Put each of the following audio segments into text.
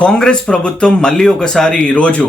కాంగ్రెస్ ప్రభుత్వం మళ్ళీ ఒకసారి ఈరోజు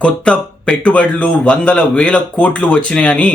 కొత్త పెట్టుబడులు వందల వేల కోట్లు వచ్చినాయని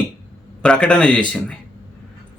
ప్రకటన చేసింది.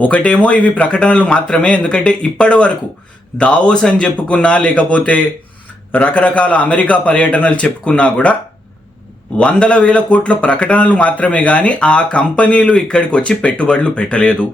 ఒకటేమో ఇవి ప్రకటనలు మాత్రమే ఎందుకంటే ఇప్పటి వరకు దావోస్ అని చెప్పుకున్నా లేకపోతే రకరకాల అమెరికా పర్యటనలు చెప్పుకున్నా కూడా వందల వేల కోట్ల ప్రకటనలు మాత్రమే కానీ ఆ కంపెనీలు ఇక్కడికి వచ్చి పెట్టుబడులు పెట్టలేదు.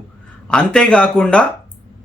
అంతేకాకుండా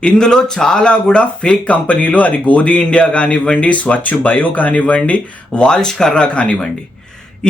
ఇందులో చాలా కూడా ఫేక్ కంపెనీలు అది గోధి ఇండియా కానివ్వండి స్వచ్ఛ బయో కానివ్వండి వాల్ష్ కర్రా కానివ్వండి.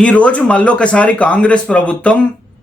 ఈరోజు మళ్ళొకసారి కాంగ్రెస్ ప్రభుత్వం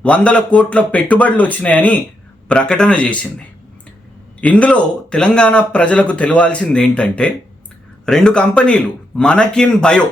వందల కోట్ల పెట్టుబడులు వచ్చినాయని ప్రకటన చేసింది. ఇందులో తెలంగాణ ప్రజలకు తెలియాల్సింది ఏంటంటే రెండు కంపెనీలు మనకిన్ బయో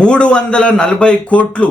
మూడు వందల నలభై కోట్లు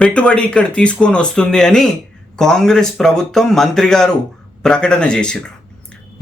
పెట్టుబడి ఇక్కడ తీసుకొని వస్తుంది అని కాంగ్రెస్ ప్రభుత్వం మంత్రి గారు ప్రకటన చేశారు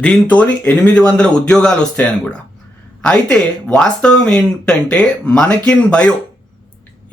దీంతో ఎనిమిది వందల ఉద్యోగాలు వస్తాయని కూడా. అయితే వాస్తవం ఏంటంటే మనకిన్ బయో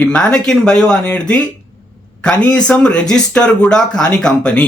ఈ మ్యానకిన్ బయో అనేది కనీసం రిజిస్టర్ కూడా కాని కంపెనీ.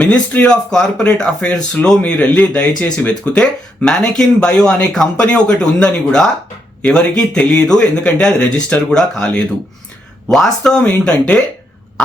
మినిస్ట్రీ ఆఫ్ కార్పొరేట్ అఫైర్స్లో మీరు వెళ్ళి దయచేసి వెతికితే మ్యానకిన్ బయో అనే కంపెనీ ఒకటి ఉందని కూడా ఎవరికీ తెలియదు ఎందుకంటే అది రిజిస్టర్ కూడా కాలేదు. వాస్తవం ఏంటంటే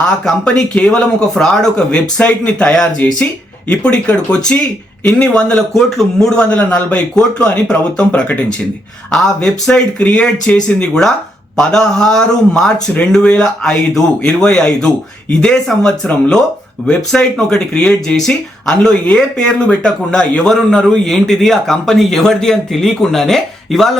ఆ కంపెనీ కేవలం ఒక ఫ్రాడ్ ఒక వెబ్సైట్ని తయారు చేసి ఇప్పుడు ఇక్కడికి వచ్చి ఇన్ని వందల కోట్లు మూడు వందల నలభై కోట్లు అని ప్రభుత్వం ప్రకటించింది. ఆ వెబ్సైట్ క్రియేట్ చేసింది కూడా పదహారు మార్చ్ రెండు వేల ఐదు ఇరవై ఐదు. ఇదే సంవత్సరంలో వెబ్సైట్ను ఒకటి క్రియేట్ చేసి అందులో ఏ పేర్లు పెట్టకుండా ఎవరున్నారు ఏంటిది ఆ కంపెనీ ఎవరిది అని తెలియకుండానే ఇవాళ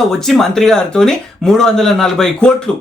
వచ్చి మంత్రి గారితోని మూడు వందల నలభై కోట్లు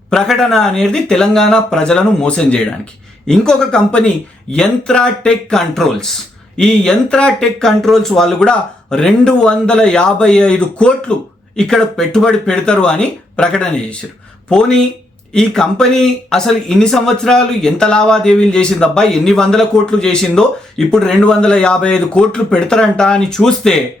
ప్రకటన అనేది తెలంగాణ ప్రజలను మోసం చేయడానికి. ఇంకొక కంపెనీ యంత్రా టెక్ కంట్రోల్స్. ఈ యంత్రాటెక్ కంట్రోల్స్ వాళ్ళు కూడా రెండు వందల యాభై ఐదు కోట్లు ఇక్కడ పెట్టుబడి పెడతారు అని ప్రకటన చేశారు. పోనీ ఈ కంపెనీ అసలు ఇన్ని సంవత్సరాలు ఎంత లావాదేవీలు చేసిందబ్బా ఎన్ని వందల కోట్లు చేసిందో? ఇప్పుడు రెండు వందల యాభై ఐదు కోట్లు పెడతారంట అని చూస్తే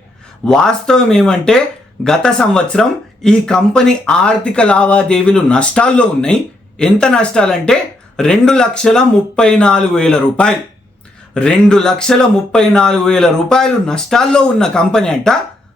వాస్తవం ఏమంటే గత సంవత్సరం ఈ కంపెనీ ఆర్థిక లావాదేవీలు నష్టాల్లో ఉన్నాయి. ఎంత నష్టాలంటే రెండు లక్షల ముప్పై నాలుగు వేల రూపాయలు. రెండు లక్షల ముప్పై నాలుగు వేల రూపాయలు నష్టాల్లో ఉన్న కంపెనీ అంట.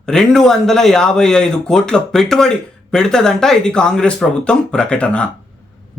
రెండు వందల యాభై ఐదు కోట్ల పెట్టుబడి పెడుతుందంట ఇది కాంగ్రెస్ ప్రభుత్వం ప్రకటన.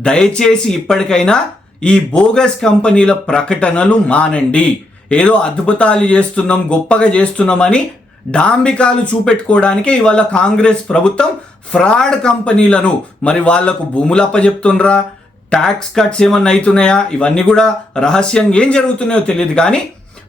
దయచేసి ఇప్పటికైనా ఈ బోగస్ కంపెనీల ప్రకటనలు మానండి. ఏదో అద్భుతాలు చేస్తున్నాం గొప్పగా చేస్తున్నామని డాంబికాలు చూపెట్టుకోవడానికే ఇవాళ కాంగ్రెస్ ప్రభుత్వం ఫ్రాడ్ కంపెనీలను మరి వాళ్ళకు భూములు అప్పజెప్తుండ్రా? ట్యాక్స్ కట్స్ ఏమన్నా అవుతున్నాయా? ఇవన్నీ కూడా రహస్యంగా ఏం జరుగుతున్నాయో తెలియదు కానీ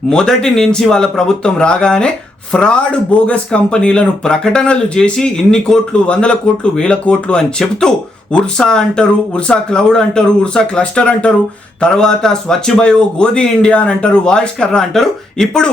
మొదటి నుంచి వాళ్ళ ప్రభుత్వం రాగానే ఫ్రాడ్ బోగస్ కంపెనీలను ప్రకటనలు చేసి ఇన్ని కోట్లు వందల కోట్లు వేల కోట్లు అని చెప్తూ ఉర్సా అంటారు ఉర్సా క్లౌడ్ అంటారు ఉర్సా క్లస్టర్ అంటారు తర్వాత స్వచ్ఛ బయో గోధి ఇండియా అని అంటారు వాయిస్ కర్రా అంటారు. ఇప్పుడు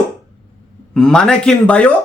మనకిన్ బయో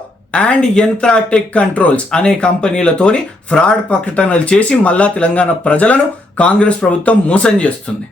అండ్ యంత్రాటెక్ కంట్రోల్స్ అనే కంపెనీలతోని ఫ్రాడ్ ప్రకటనలు చేసి మళ్ళా తెలంగాణ ప్రజలను కాంగ్రెస్ ప్రభుత్వం మోసం చేస్తుంది.